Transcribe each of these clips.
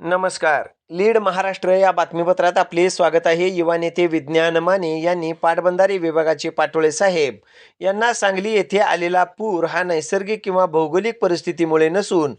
नमस्कार. लीड महाराष्ट्र या बातमीपत्रात आपले स्वागत आहे. युवा नेते विज्ञान माने यांनी पाटबंधारे विभागाचे पाटोळे साहेब यांना सांगली येथे आलेला पूर हा नैसर्गिक किंवा भौगोलिक परिस्थितीमुळे नसून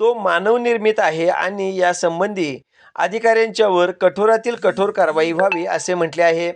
तो मानवनिर्मित आहे आणि यासंबंधी अधिकाऱ्यांच्यावर कठोरातील कठोर कारवाई व्हावी असे म्हटले आहे.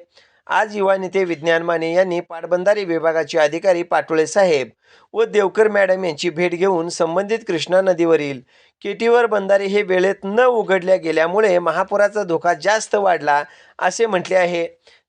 आज युवा नेते विज्ञान माने यांनी पाटबंधारे विभागाचे अधिकारी पाटोळे साहेब व देवकर मॅडम यांची भेट घेऊन संबंधित कृष्णा नदीवरील केटीवर बंधारे हे वेळेत न उघडल्या गेल्यामुळे महापुराचा धोका जास्त वाढला असे म्हटले आहे.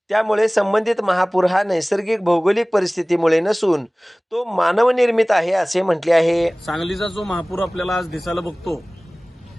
त्यामुळे संबंधित महापूर हा नैसर्गिक भौगोलिक परिस्थितीमुळे नसून तो मानवनिर्मित आहे असे म्हटले आहे. सांगलीचा जो महापूर आपल्याला आज दिसायला बघतो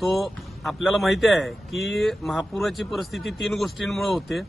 तो आपल्याला माहिती आहे की महापुराची परिस्थिती तीन गोष्टींमुळे होते.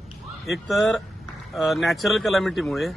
एक तर नॅचरल कलॅमिटीमुळे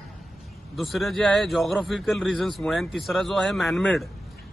दुसरं जे आहे जॉग्राफिकल रिझन्समुळे आणि तिसरा जो आहे मॅनमेड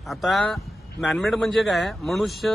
आता मॅनमेड म्हणजे काय? मनुष्य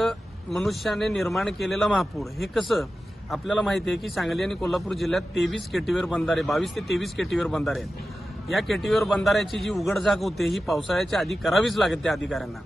मनुष्याने निर्माण केलेला महापूर. हे कसं? आपल्याला माहिती आहे की सांगली आणि कोल्हापूर जिल्ह्यात तेवीस केटीवर बंधारे बावीस ते तेवीस केटीवर बंधारे आहेत. या केटीवर बंधाऱ्याची जी उघडझाक होते ही पावसाळ्याच्या आधी करावीच लागते त्या अधिकाऱ्यांना.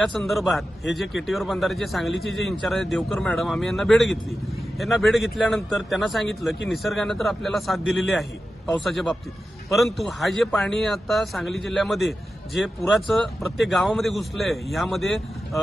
त्या संदर्भात हे जे केटीवर बंधाऱ्याचे सांगलीचे जे इन्चार्ज देवकर मॅडम आम्ही यांना भेट घेतली. यांना भेट घेतल्यानंतर त्यांना सांगितलं की निसर्गानं तर आपल्याला साथ दिलेली आहे पावसाच्या बाबतीत. परंतु हा जे पाणी आता सांगली जिल्ह्यामध्ये जे पुराचं प्रत्येक गावामध्ये घुसलंय ह्यामध्ये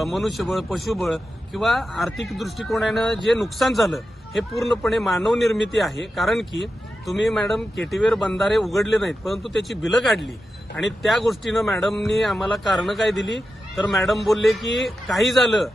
मनुष्यबळ पशुबळ किंवा आर्थिक दृष्टिकोनानं जे नुकसान झालं हे पूर्णपणे मानव निर्मिती आहे. कारण की तुम्ही मॅडम केटीवेर बंधारे उघडले नाहीत परंतु त्याची बिलं काढली. आणि त्या गोष्टीनं मॅडमनी आम्हाला कारणं काय दिली? तर मॅडम बोलले की काही झालं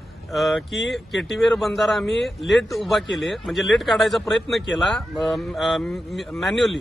की केटीवेर बंधारा आम्ही लेट उभा केले म्हणजे लेट काढायचा प्रयत्न केला मॅन्युअली.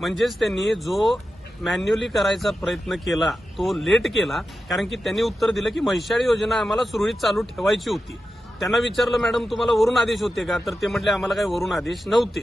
म्हणजेच त्यांनी जो मॅन्युअली करायचा प्रयत्न केला तो लेट केला कारण की त्यांनी उत्तर दिलं की म्हैशाळी योजना आम्हाला सुरळीत चालू ठेवायची होती. त्यांना विचारलं मॅडम तुम्हाला वरून आदेश होते का? तर ते म्हटले आम्हाला काही वरून आदेश नव्हते.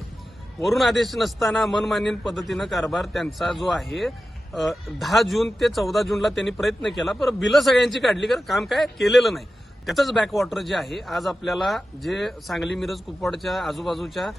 वरून आदेश नसताना मनमान्य पद्धतीनं कारभार त्यांचा जो आहे दहा जून ते चौदा जूनला त्यांनी प्रयत्न केला पण बिलं सगळ्यांची काढली कारण काम काय केलेलं नाही. त्याचंच बॅकवॉटर जे आहे आज आपल्याला जे सांगली मिरज कुपवाडच्या आजूबाजूच्या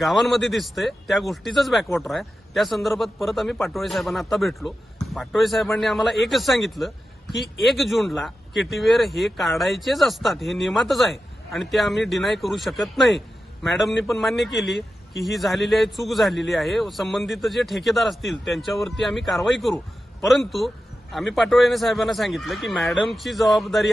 गावांमध्ये दिसतंय त्या गोष्टीचंच बॅकवॉटर आहे. त्या संदर्भात परत आम्ही पाटोळे साहेबांना आता भेटलो. पाटोळे साहेबांनी आम्हाला एकच सांगितलं की एक जूनला केटीवेअर हे काढायचेच असतात हे नियमातच आहे आणि ते आम्ही डिनाय करू शकत नाही. मॅडमनी पण मान्य केली की ही झालेली आहे चूक झालेली आहे. संबंधित जे ठेकेदार असतील त्यांच्यावरती आम्ही कारवाई करू. परंतु आम्ही पाटोळे साहेबांना सांगितलं की मॅडमची जबाबदारी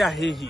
आहे ही.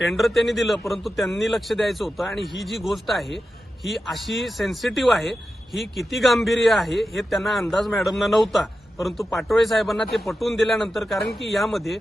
टेंडर त्यांनी दिलं परंतु त्यांनी लक्ष द्यायचं होतं. आणि ही जी गोष्ट आहे ही अशी सेन्सिटिव्ह आहे ही किती गांभीर्य आहे हे त्यांना अंदाज मॅडमना नव्हता. परंतु पाटोळे साहेबांना ते पटवून दिल्यानंतर कारण की यामध्ये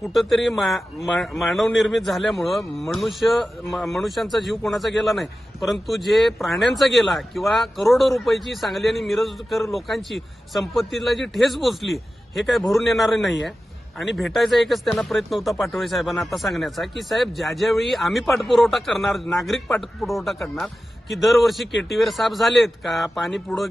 कुठंतरी मानवनिर्मित झाल्यामुळं मनुष्य म- मनुष्यांचा जीव कोणाचा गेला नाही. परंतु जे प्राण्यांचा गेला किंवा करोडो रुपयाची सांगली आणि मिरजकर लोकांची संपत्तीला जी ठेच पोचली हे काय भरून येणार आहे आणि भेटायचा एकच त्यांना प्रयत्न होता पाटोळे साहेबांना आता सांगण्याचा की साहेब ज्या ज्यावेळी आम्ही पाठपुरवठा करणार नागरिक पाठपुरवठा करणार की दरवर्षी केटीवेर साफ झालेत का? पाणी पुढं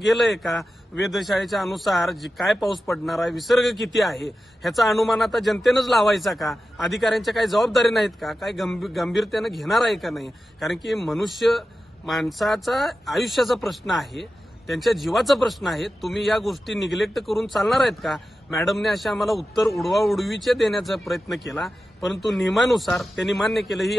गेलंय का? वेधशाळेच्या अनुसार जी काय पाऊस पडणार आहे विसर्ग किती आहे ह्याचा अनुमान आता जनतेनंच लावायचा का? अधिकाऱ्यांच्या काही जबाबदारी नाहीत का? काय गंभीर गंभीरतेनं घेणार आहे का नाही? कारण की मनुष्य माणसाचा आयुष्याचा प्रश्न आहे त्यांच्या जीवाचा प्रश्न आहे. तुम्ही या गोष्टी निग्लेक्ट करून चालणार आहेत का? मॅडमने अशा आम्हाला उत्तर उडवा उडवीचे देण्याचा प्रयत्न केला. परंतु नियमानुसार त्यांनी मान्य केलं ही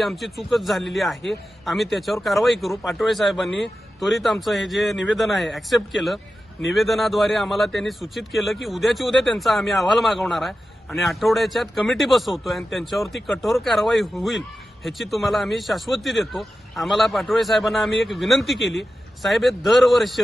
आमची चूकच झालेली आहे. आम्ही त्याच्यावर कारवाई करू. पाटोळे साहेबांनी त्वरित आमचं हे जे निवेदन आहे ऍक्सेप्ट केलं. निवेदनाद्वारे आम्हाला त्यांनी सूचित केलं की उद्याची उद्या त्यांचा आम्ही अहवाल मागवणार आहे. आणि आठवड्याच्यात कमिटी बसवतोय आणि त्यांच्यावरती कठोर कारवाई होईल ह्याची तुम्हाला आम्ही शाश्वती देतो. आम्हाला पाटोळे साहेबांना आम्ही एक विनंती केली. साहेब हे दरवर्ष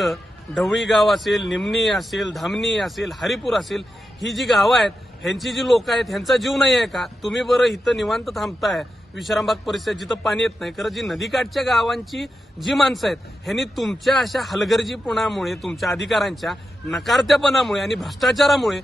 ढवळी गाव असेल निमणी असेल धामणी असेल हरिपूर असेल ही जी गावं आहेत ह्यांची जी लोक आहेत ह्यांचा जीव नाही आहे का? तुम्ही बरं इथं निवांत थांबताय. विश्रामबाग परिसर जिथं पाणी येत नाही खरं जी नदीकाठच्या गावांची जी माणसं आहेत ह्यांनी तुमच्या अशा हलगर्जीपणामुळे तुमच्या अधिकारांच्या नकारत्यापणामुळे आणि भ्रष्टाचारामुळे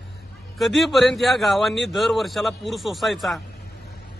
कधीपर्यंत ह्या गावांनी दर वर्षाला पूर सोसायचा?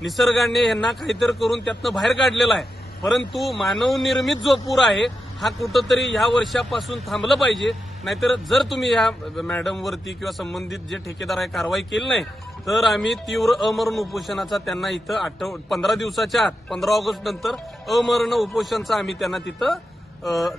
निसर्गाने यांना काहीतरी करून त्यातनं बाहेर काढलेला आहे. परंतु मानवनिर्मित जो पूर आहे हा कुठंतरी ह्या वर्षापासून थांबलं पाहिजे. नाहीतर जर तुम्ही या मॅडमवरती किंवा संबंधित जे ठेकेदार आहे कारवाई केली नाही तर आम्ही तीव्र अमरण उपोषणाचा त्यांना इथं आठव पंधरा दिवसाच्या आत पंधरा ऑगस्ट नंतर अमरण उपोषणचा आम्ही त्यांना तिथं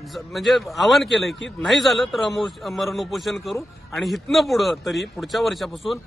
ज- म्हणजे आवाहन केलंय की नाही झालं तर अमो- अमरण उपोषण करू. आणि हिथनं पुढं तरी पुढच्या वर्षापासून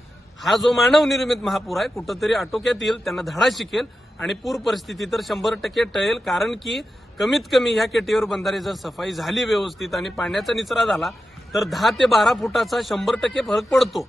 हा जो मानव निर्मित महापूर आहे कुठंतरी आटोक्यात येईल त्यांना धडा शिकेल आणि पूर परिस्थिती तर शंभर टक्के टळेल कारण की कमीत कमी ह्या केटीवर बंधारे जर सफाई झाली व्यवस्थित आणि पाण्याचा निचरा झाला तर दहा ते बारा फुटाचा शंभर टक्के फरक पडतो.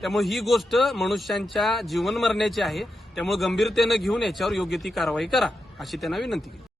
त्यामुळे ही गोष्ट मनुष्यांच्या जीवन मरण्याची आहे. त्यामुळे गंभीरतेनं घेऊन याच्यावर योग्य ती कारवाई करा अशी त्यांना विनंती केली.